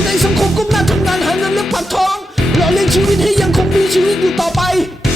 อยู่ในสังคมก้มหน้าทำงานหาเงินและปากท้องหล่อเลี้ยงชีวิตให้ยังคงมีชีวิตอยู่ต่อไป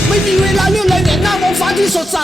ไม่มีเวลาเรื่องอะไรแต่หน้ามองฟ้าที่สดใส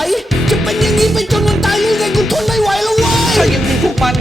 จะเป็นอย่างนี้ไปจนวันตายหรือไงกูทนไม่ไหวแล้วเว้ยถ้ายังมีพวกมัน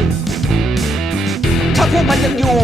ถ้าพวกมันยังอยู่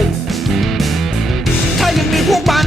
ถ้ายังมีพวกมัน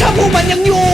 ถ้าพวกมันยังอยู่